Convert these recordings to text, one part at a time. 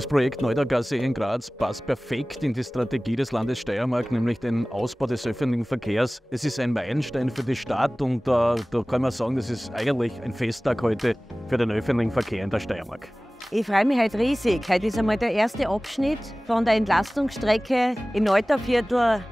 Das Projekt Neudaugasse in Graz passt perfekt in die Strategie des Landes Steiermark, nämlich den Ausbau des öffentlichen Verkehrs. Es ist ein Meilenstein für die Stadt und äh, da kann man sagen, das ist eigentlich ein Festtag heute für den öffentlichen Verkehr in der Steiermark. Ich freue mich heute riesig. Heute ist einmal der erste Abschnitt von der Entlastungsstrecke in Neuterviertel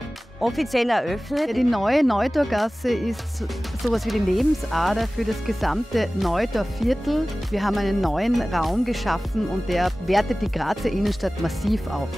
offiziell eröffnet. Die neue Neutorgasse ist sowas wie die Lebensader für das gesamte Neutorviertel. Wir haben einen neuen Raum geschaffen und der wertet die Grazer Innenstadt massiv auf.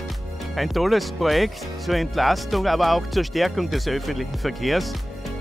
Ein tolles Projekt zur Entlastung, aber auch zur Stärkung des öffentlichen Verkehrs.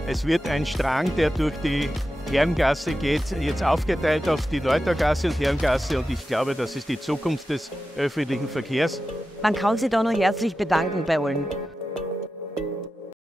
Es wird ein Strang, der durch die Herrengasse geht, jetzt aufgeteilt auf die Neutorgasse und Herrengasse und ich glaube, das ist die Zukunft des öffentlichen Verkehrs. Man kann sich da noch herzlich bedanken bei allen.